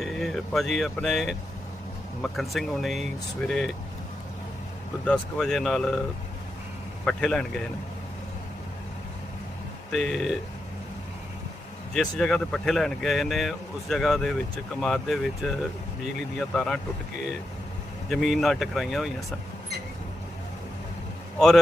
ਇਹ ਭਾਜੀ ਆਪਣੇ ਮੱਖਣ ਸਿੰਘ ਹੁਣੀ ਸਵੇਰੇ ਕੋਈ 10 ਕੁ ਵਜੇ ਨਾਲ ਪੱਠੇ ਲੈਣ ਗਏ ਨੇ। ਤੇ ਜਿਸ ਜਗ੍ਹਾ ਤੇ ਪੱਠੇ ਲੈਣ ਗਏ ਨੇ, ਉਸ ਜਗ੍ਹਾ ਦੇ ਵਿੱਚ, ਕਮਾਦ ਦੇ ਵਿੱਚ ਬਿਜਲੀ ਦੀਆਂ ਤਾਰਾਂ ਟੁੱਟ ਕੇ ਜ਼ਮੀਨ ਨਾਲ ਟਕਰਾਈਆਂ ਹੋਈਆਂ ਸਨ। ਔਰ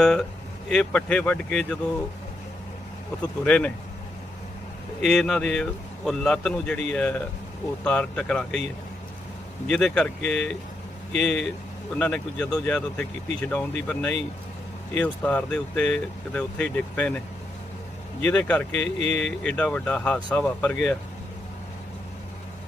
ਇਹ ਪੱਠੇ ਵੱਢ ਕੇ ਜਦੋਂ ਉੱਥੋਂ ਤੁਰੇ ਨੇ ਇਹ ਇਹਨਾਂ ਦੇ ਉਹ ਲੱਤ ਨੂੰ ਜਿਹੜੀ ਹੈ ਉਹ ਤਾਰ ਟਕਰਾ ਗਈ ਹੈ। ਜਿਹਦੇ ਕਰਕੇ ਇਹ ਉਹਨਾਂ ਨੇ ਕੋਈ ਜਦੋਂ ਜਹਿਦ ਉੱਥੇ ਕੀਤੀ ਛਡਾਉਣ ਦੀ ਪਰ ਨਹੀਂ ਇਹ ਉਸ ਤਾਰ ਦੇ ਉੱਤੇ ਕਿਤੇ ਉੱਥੇ ਹੀ ਡਿੱਗ ਪਏ ਨੇ। ਜਿਹਦੇ ਕਰਕੇ ਇਹ ਐਡਾ ਵੱਡਾ ਹਾਦਸਾ ਵਾਪਰ ਗਿਆ।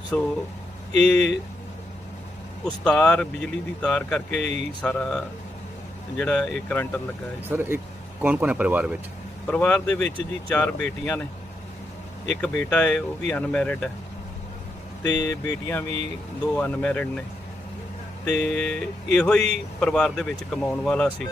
ਸੋ ਇਹ ਉਸ ਤਾਰ ਬਿਜਲੀ ਦੀ ਤਾਰ ਕਰਕੇ ਹੀ ਸਾਰਾ ਜਿਹੜਾ ਇਹ ਕਰੰਟ ਲੱਗਾ ਹੈ। ਸਰ ਇੱਕ ਕੌਣ ਕੌਣ ਹੈ ਪਰਿਵਾਰ ਵਿੱਚ? ਪਰਿਵਾਰ ਦੇ ਵਿੱਚ ਜੀ ਚਾਰ ਬੇਟੀਆਂ ਨੇ। ਇੱਕ ਬੇਟਾ ਹੈ ਉਹ ਵੀ ਅਨਮੈਰਿਡ ਹੈ। ਤੇ ਬੇਟੀਆਂ ਵੀ ਦੋ ਅਨਮੈਰਿਡ ਨੇ ਤੇ ਇਹੋ ਹੀ ਪਰਿਵਾਰ ਦੇ ਵਿੱਚ ਕਮਾਉਣ ਵਾਲਾ ਸੀ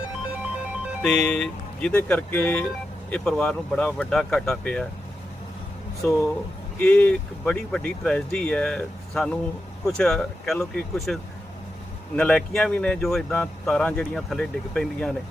ਤੇ ਜਿਹਦੇ ਕਰਕੇ ਇਹ ਪਰਿਵਾਰ ਨੂੰ ਬੜਾ ਵੱਡਾ ਘਾਟਾ ਪਿਆ। ਸੋ ਇਹ ਇੱਕ ਬੜੀ ਵੱਡੀ ਟ੍ਰੈਜਡੀ ਹੈ। ਸਾਨੂੰ ਕੁਝ ਕਹਿ ਲਓ ਕਿ ਕੁਝ ਨਲਾਇਕੀਆਂ ਵੀ ਨੇ ਜੋ ਇਦਾਂ ਤਾਰਾਂ ਜਿਹੜੀਆਂ ਥੱਲੇ ਡਿੱਗ ਪੈਂਦੀਆਂ ਨੇ।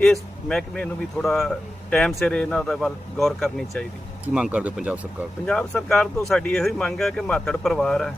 ਇਸ ਮਹਿਕਮੇ ਨੂੰ ਵੀ ਥੋੜਾ ਟਾਈਮ ਸਿਰ ਇਹਨਾਂ ਦਾ ਵੱਲ ਗੌਰ ਕਰਨੀ ਚਾਹੀਦੀ। ਕੀ ਮੰਗ ਕਰਦੇ ਹੋ ਪੰਜਾਬ ਸਰਕਾਰ ਤੋਂ? ਪੰਜਾਬ ਸਰਕਾਰ ਤੋਂ ਸਾਡੀ ਇਹੋ ਹੀ ਮੰਗ ਹੈ ਕਿ ਮਾਤੜ ਪਰਿਵਾਰ ਹੈ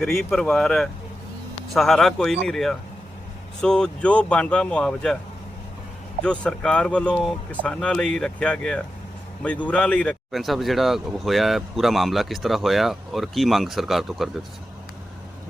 ਗਰੀਬ ਪਰਿਵਾਰ ਹੈ ਸਹਾਰਾ ਕੋਈ ਨਹੀਂ ਰਿਹਾ। ਸੋ ਜੋ ਬਣਦਾ ਮੁਆਵਜ਼ਾ ਜੋ ਸਰਕਾਰ ਵੱਲੋਂ ਕਿਸਾਨਾਂ ਲਈ ਰੱਖਿਆ ਗਿਆ ਮਜ਼ਦੂਰਾਂ ਲਈ ਰੱਖ- ਸਰਪੰਚ ਸਾਹਿਬ ਜਿਹੜਾ ਹੋਇਆ ਹੈ, ਪੂਰਾ ਮਾਮਲਾ ਕਿਸ ਤਰ੍ਹਾਂ ਹੋਇਆ ਔਰ ਕੀ ਮੰਗ ਸਰਕਾਰ ਤੋਂ ਕਰਦੇ ਹੋ ਤੁਸੀਂ?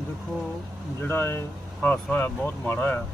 ਦੇਖੋ ਜਿਹੜਾ ਇਹ ਹਾਦਸਾ ਹੋਇਆ ਬਹੁਤ ਮਾੜਾ ਆ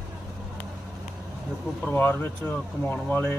ਦੇਖੋ ਪਰਿਵਾਰ ਵਿੱਚ ਕਮਾਉਣ ਵਾਲੇ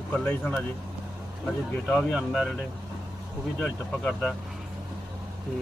ਇਕੱਲੇ ਹੀ ਸਨ ਅਜੇ। ਅਜੇ ਬੇਟਾ ਵੀ ਅਨਮੈਰਿਡ ਹੈ ਉਹ ਵੀ ਦਿਹਾੜੀ ਟੱਪਾ ਕਰਦਾ। ਤੇ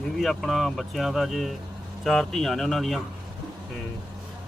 ਇਹ ਵੀ ਆਪਣਾ ਬੱਚਿਆਂ ਦਾ ਜੇ ਚਾਰ ਧੀਆਂ ਨੇ ਉਹਨਾਂ ਦੀਆਂ, ਤੇ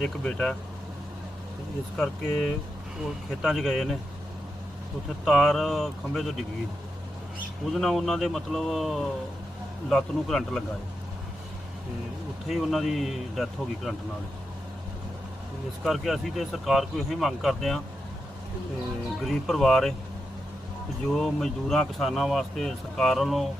ਇੱਕ ਬੇਟਾ। ਤੇ ਇਸ ਕਰਕੇ ਉਹ ਖੇਤਾਂ 'ਚ ਗਏ ਨੇ। ਉੱਥੇ ਤਾਰ ਖੰਭੇ ਤੋਂ ਡਿੱਗ ਗਈ। ਉਹਦੇ ਨਾਲ ਉਹਨਾਂ ਦੇ ਮਤਲਬ ਲੱਤ ਨੂੰ ਕਰੰਟ ਲੱਗਾ ਹੈ ਤੇ ਉੱਥੇ ਹੀ ਉਹਨਾਂ ਦੀ ਡੈਥ ਹੋ ਗਈ ਕਰੰਟ ਨਾਲ। ਤੇ ਇਸ ਕਰਕੇ ਅਸੀਂ ਤੇ ਸਰਕਾਰ ਕੋਲ ਇਹ ਮੰਗ ਕਰਦੇ ਹਾਂ ਗਰੀਬ ਪਰਿਵਾਰ ਹੈ ਜੋ ਮਜ਼ਦੂਰਾਂ, ਕਿਸਾਨਾਂ ਵਾਸਤੇ ਸਰਕਾਰ ਵੱਲੋਂ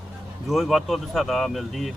ਜੋ ਵੀ ਵੱਧ ਤੋਂ ਵੱਧ ਸਹਾਇਤਾ ਮਿਲਦੀ ਹੈ,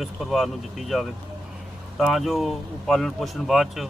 ਇਸ ਪਰਿਵਾਰ ਨੂੰ ਦਿੱਤੀ ਜਾਵੇ। ਤਾਂ ਜੋ ਉਹ ਪਾਲਣ ਪੋਸ਼ਣ ਬਾਅਦ ਚ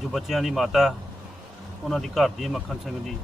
ਜੋ ਬੱਚਿਆਂ ਦੀ ਮਾਤਾ, ਉਹਨਾਂ ਦੀ ਘਰ ਦੀ ਹੈ ਮੱਖਣ ਸਿੰਘ ਦੀ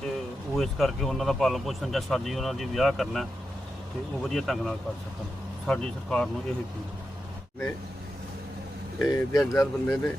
ਤੇ ਉਹ ਇਸ ਕਰਕੇ ਉਹਨਾਂ ਦਾ ਪਾਲਣ ਪੋਸ਼ਣ ਜਾਂ ਸਾਡੀ ਉਹਨਾਂ ਦੀ ਵਿਆਹ ਕਰਨਾ ਹੈ, ਤੇ ਉਹ ਵਧੀਆ ਢੰਗ ਨਾਲ ਕਰ ਸਕਣ। ਸਾਡੀ ਸਰਕਾਰ ਨੂੰ ਇਹ ਅਪੀਲ ਨੇ ਤੇ ਦਿਹਾੜੀਦਾਰ ਬੰਦੇ ਨੇ,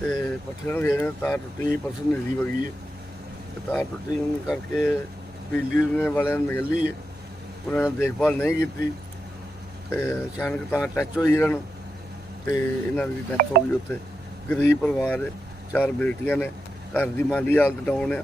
ਤੇ ਪੱਠੇ ਨੂੰ ਗਏ ਨੇ ਤਾਰ ਟੁੱਟੀ ਪਰਸੋਂ ਨਦੀ ਵਗੀ ਹੈ। ਤੇ ਤਾਰ ਟੁੱਟੀ ਹੋਣ ਕਰਕੇ ਬਿਜਲੀ ਦੇ ਵਾਲਿਆਂ ਨੇ ਨਿਕਲੀ ਹੈ। ਉਹਨਾਂ ਨੇ ਦੇਖਭਾਲ ਨਹੀਂ ਕੀਤੀ ਤੇ ਅਚਾਨਕ ਤਾਰ ਟੱਚ ਹੋਈ ਇਹਨਾਂ ਨੂੰ ਤੇ ਇਹਨਾਂ ਦੀ ਡੈਥ ਹੋ ਗਈ ਉੱਥੇ। ਗਰੀਬ ਪਰਿਵਾਰ ਹੈ, ਚਾਰ ਬੇਟੀਆਂ ਨੇ, ਘਰ ਦੀ ਮਾਲੀ ਹਾਲਤ ਡਾਊਨ ਆ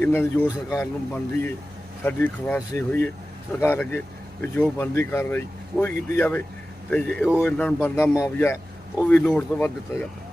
ਇਹਨਾਂ ਦੀ ਜੋ ਸਰਕਾਰ ਨੂੰ ਬਣਦੀ ਹੈ, ਸਾਡੀ ਖਵਾਸ ਇਹ ਹੋਈ ਹੈ, ਸਰਕਾਰ ਅੱਗੇ ਵੀ ਜੋ ਬਣਦੀ ਕਾਰਵਾਈ ਉਹ ਹੀ ਕੀਤੀ ਜਾਵੇ ਤੇ ਜੇ ਉਹ ਇਹਨਾਂ ਨੂੰ ਬਣਦਾ ਮੁਆਵਜ਼ਾ, ਉਹ ਵੀ ਲੋੜ ਤੋਂ ਵੱਧ ਦਿੱਤਾ ਜਾਵੇ।